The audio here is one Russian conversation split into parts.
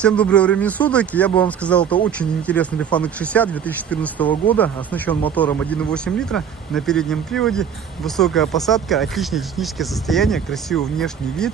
Всем доброго времени суток. Я бы вам сказал, это очень интересный Lifan X60 2014 года. Оснащен мотором 1.8 литра на переднем приводе. Высокая посадка, отличное техническое состояние, красивый внешний вид.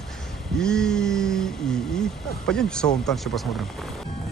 И, и, и... Пойдемте в салон, там все посмотрим.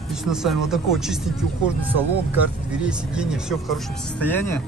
Лично с вами вот такой чистенький ухоженный салон, карты дверей, сиденья, все в хорошем состоянии.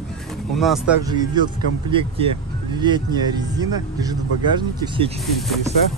У нас также идет в комплекте летняя резина, лежит в багажнике, все четыре колеса.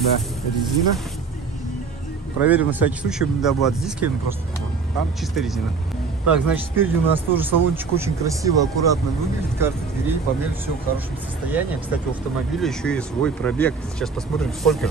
Да, резина. Проверим на всякий случай, да, была с дисками просто. Там чистая резина. Так, значит, спереди у нас тоже салончик очень красиво, аккуратно выглядит. Карта дверей, панель, все в хорошем состоянии. Кстати, у автомобиля еще и свой пробег. Сейчас посмотрим, сколько.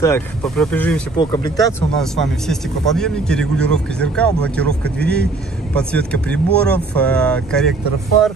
Так, пробежимся по комплектации. У нас с вами все стеклоподъемники, регулировка зеркал, блокировка дверей, подсветка приборов, э, корректор фар.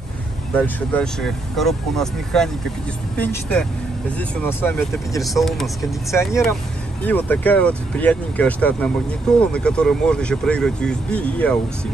Дальше, дальше. Коробка у нас механика пятиступенчатая. Здесь у нас с вами отопитель салона с кондиционером. И вот такая вот приятненькая штатная магнитола, на которой можно еще проигрывать USB и AUX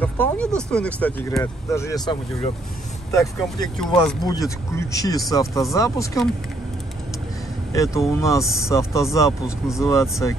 Да вполне достойно, кстати, играет. Даже я сам удивлен. Так, в комплекте у вас будет ключи с автозапуском. Это у нас автозапуск называется...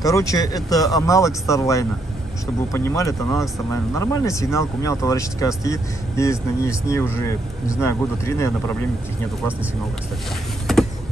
Короче, это аналог Starline чтобы вы понимали, это аналог Starline. Нормальная сигналка, у меня у товарища стоит, есть на ней, с ней уже, не знаю, года три, наверное, проблем никаких нету, классная сигналка, кстати.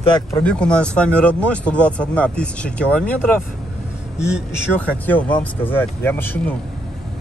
Так, пробег у нас с вами родной, 121 тысяча километров. И еще хотел вам сказать, я машину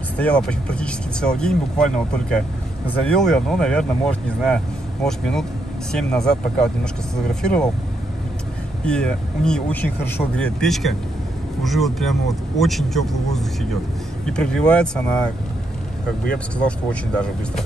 стояла практически целый день, буквально вот только завел ее, ну, наверное, может, не знаю, может, минут 7 назад, пока вот немножко сфотографировал. И у нее очень хорошо греет печка, уже вот прямо вот очень теплый воздух идет. И прогревается она, как бы я бы сказал, что очень даже быстро.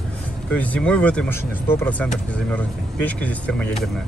То есть зимой в этой машине 100% не замерзнете. Печка здесь термоядерная.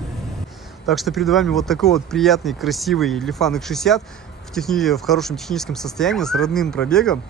Так что перед вами вот такой вот приятный, красивый Lifan X60 в, техни... в хорошем техническом состоянии, с родным пробегом.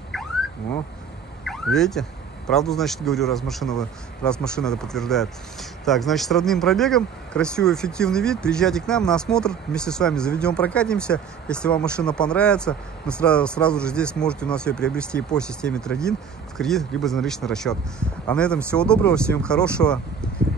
Ну, видите? Правду, значит, говорю, раз машина, раз машина это подтверждает. Так, значит, с родным пробегом, красивый, эффективный вид. Приезжайте к нам на осмотр, вместе с вами заведем, прокатимся. Если вам машина понравится, вы сразу, сразу же здесь сможете у нас ее приобрести по системе Трейдин в кредит, либо за наличный расчет. А на этом всего доброго, всем хорошего.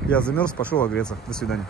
Я замерз, пошел огреться. До свидания.